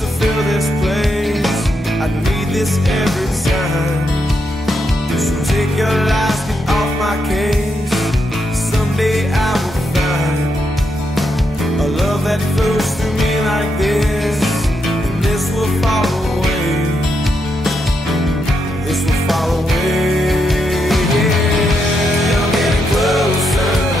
to fill this place. I need this every time.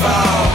Fall.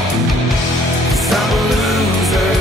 Cause I'm a loser.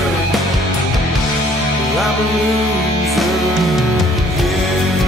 I'm a loser. Yeah.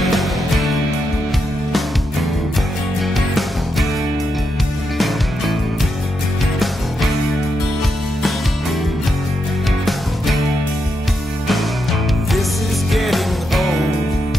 This is getting old.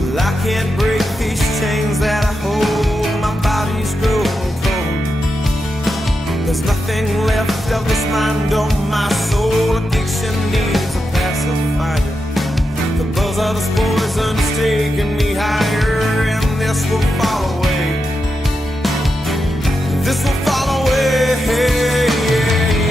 Well, I can't break There's nothing left of this mind or my soul. Addiction needs a pacifier. The buzz of this poison's taking me higher, and this will fall away. This will fall away. Yeah,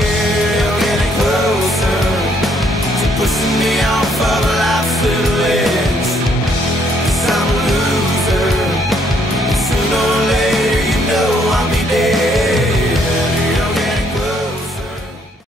yeah. Getting closer to pushing me off of